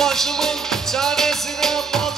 başımın çaresine bakayım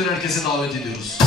Bütün herkesi davet ediyoruz.